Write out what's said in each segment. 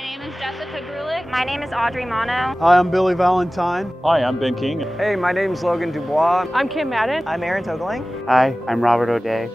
name is Jessica Greulich. My name is Audrey Mano. Hi, I'm Billy Valentine. Hi, I'm Ben King. Hey, my name's Logan Dubois. I'm Kim Madden. I'm Aaron Togelang. Hi, I'm Robert Oday.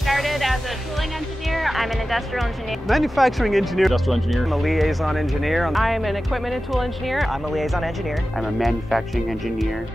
Started as a tooling engineer. I'm an industrial engineer. Manufacturing engineer. Industrial engineer. I'm a liaison engineer. I'm an equipment and tool engineer. I'm a liaison engineer. I'm a manufacturing engineer.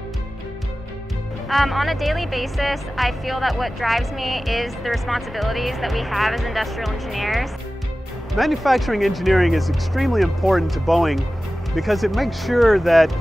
Um, on a daily basis, I feel that what drives me is the responsibilities that we have as industrial engineers. Manufacturing engineering is extremely important to Boeing because it makes sure that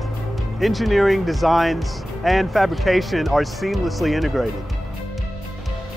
engineering designs and fabrication are seamlessly integrated.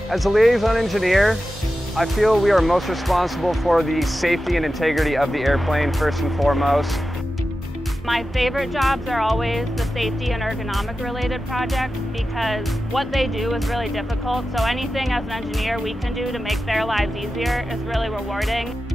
As a liaison engineer, I feel we are most responsible for the safety and integrity of the airplane first and foremost. My favorite jobs are always the safety and ergonomic related projects because what they do is really difficult. So anything as an engineer we can do to make their lives easier is really rewarding.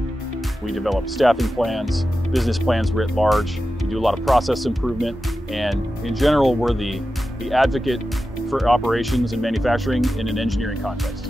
We develop staffing plans, business plans writ large. We do a lot of process improvement. And in general, we're the, the advocate for operations and manufacturing in an engineering context.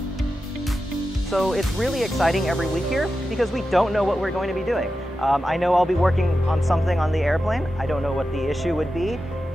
So it's really exciting every week here because we don't know what we're going to be doing. Um, I know I'll be working on something on the airplane. I don't know what the issue would be,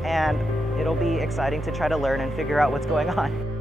and it'll be exciting to try to learn and figure out what's going on.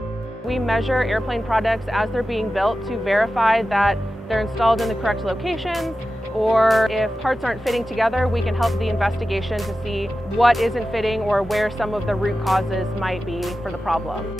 We measure airplane products as they're being built to verify that they're installed in the correct locations, or if parts aren't fitting together, we can help the investigation to see what isn't fitting or where some of the root causes might be for the problem.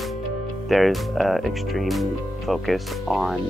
There's an extreme focus on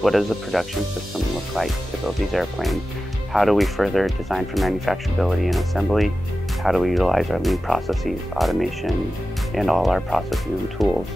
what does the production system look like to build these airplanes? How do we further design for manufacturability and assembly? How do we utilize our lean processes, automation, and all our processes and tools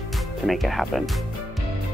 to make it happen?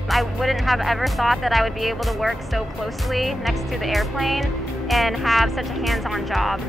I wouldn't have ever thought that I would be able to work so closely next to the airplane and have such a hands-on job.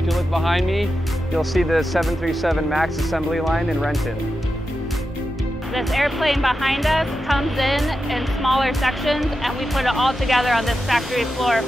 If you look behind me, you'll see the 737 MAX assembly line in Renton. This airplane behind us comes in in smaller sections and we put it all together on this factory floor.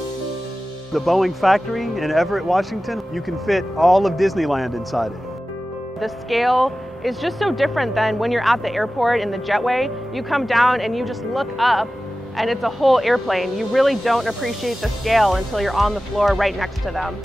The Boeing factory in Everett, Washington, you can fit all of Disneyland inside it. The scale is just so different than when you're at the airport in the jetway. You come down and you just look up and it's a whole airplane. You really don't appreciate the scale until you're on the floor right next to them.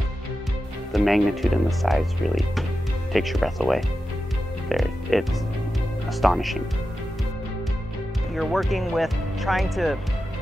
The magnitude and the size really takes your breath away. There, it's astonishing. You're working with trying to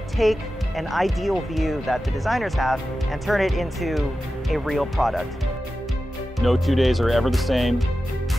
take an ideal view that the designers have and turn it into a real product. No two days are ever the same,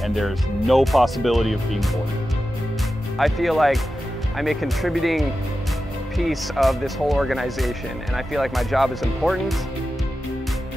and there's no possibility of being bored. I feel like I'm a contributing piece of this whole organization, and I feel like my job is important.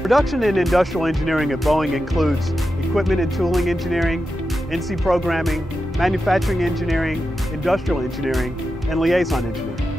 Production in industrial engineering at Boeing includes equipment and tooling engineering, NC programming, manufacturing engineering, industrial engineering, and liaison engineering.